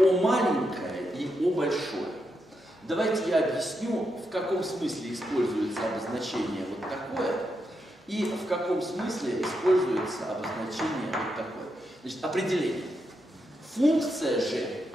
О маленькое и О большое. Давайте я объясню, в каком смысле используется обозначение вот такое и в каком смысле используется обозначение вот такое. Значит, определение. Функция же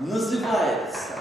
называется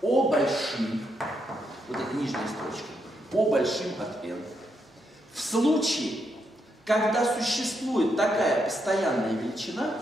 О большим, вот это нижняя строчка, О большим от n, в случае, когда существует такая постоянная величина,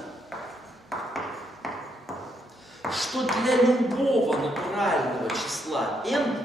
что для любого натурального числа n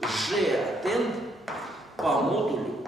g от n по модулю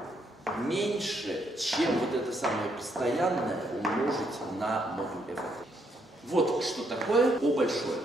меньше, чем вот это самое постоянное умножить на модуль f. Вот что такое O большое.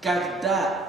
Когда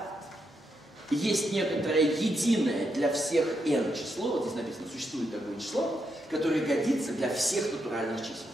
есть некоторое единое для всех n число, вот здесь написано, существует такое число, которое годится для всех натуральных чисел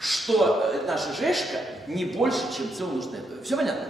что э, наша жешка не больше, чем на это. Все понятно?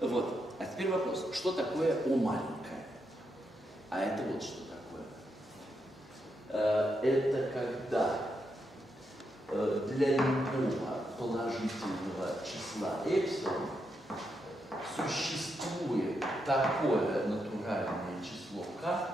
Вот. А теперь вопрос. Что такое О маленькое? А это вот что такое. Э, это когда э, для любого положительного числа эпсилон существует такое натуральное число k,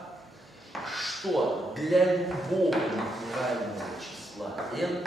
что для любого натурального числа n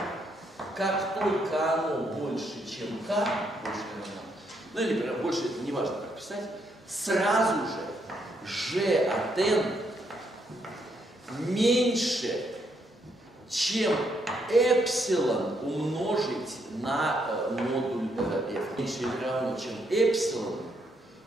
как только оно больше, чем k, больше, чем ну или больше, это не важно как писать, сразу же g от n меньше, чем эпсилон умножить на э, модуль э, f. Меньше или равно, чем эпсилон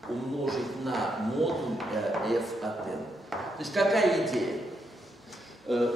умножить на модуль э, f от n. То есть какая идея?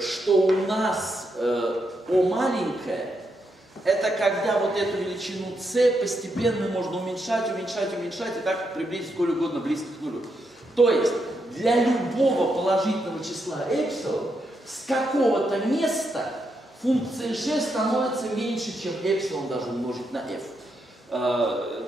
Что у нас О маленькое это когда вот эту величину c постепенно можно уменьшать, уменьшать, уменьшать, и так приблизить сколь угодно близко к нулю. То есть для любого положительного числа эпсилон с какого-то места функция g становится меньше, чем эпсилон даже умножить на f. Э,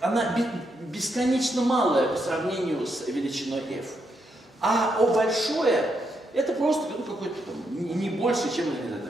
она бесконечно малая по сравнению с величиной f. А о большое это просто ну, какой-то не больше, чем,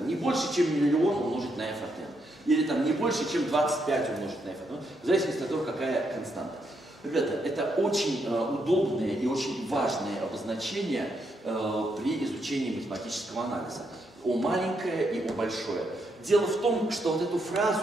не больше, чем миллион умножить на f от n или там не больше, чем 25 умножить на f, ну, в зависимости от того, какая константа. Ребята, это очень э, удобное и очень важное обозначение э, при изучении математического анализа. О маленькое и о большое. Дело в том, что вот эту фразу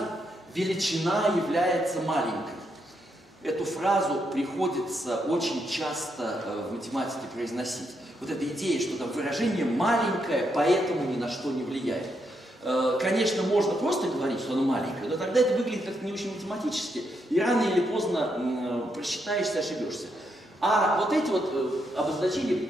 величина является маленькой. Эту фразу приходится очень часто э, в математике произносить. Вот эта идея, что там выражение маленькое, поэтому ни на что не влияет. Э, конечно, можно просто говорить, что оно маленькое, но тогда это выглядит как-то не очень математически, и рано или поздно просчитаешься, ошибешься. А вот эти вот э, обозначения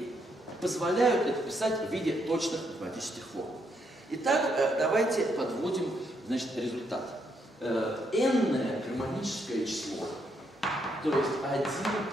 позволяют это писать в виде точных математических формул. Итак, э, давайте подводим значит, результат. n гармоническое число, то есть 1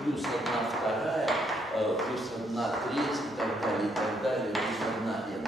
плюс 1 вторая, плюс 1 третья и так далее, и так далее, плюс 1 n.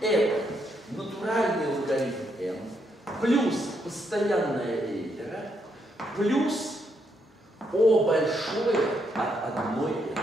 Это натуральный логарифм n плюс постоянная эйдера плюс о большое от одной n.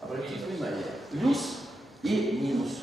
Обратите внимание, плюс и минус.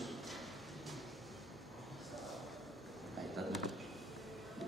А это одно и то же.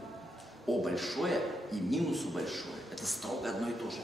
О большое и минусу большое. Это строго одно и то же.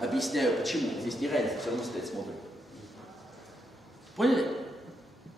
Объясняю почему. Здесь не разница, все равно стоит смотрим. Поняли?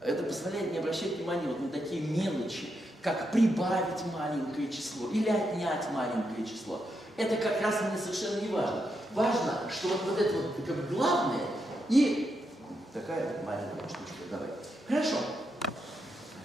Это позволяет не обращать внимания вот на такие мелочи, как прибавить маленькое число или отнять маленькое число. Это как раз мне совершенно не важно. Важно, что вот, вот это вот как бы главное и такая маленькая штучка. Давай. Хорошо.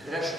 Хорошо.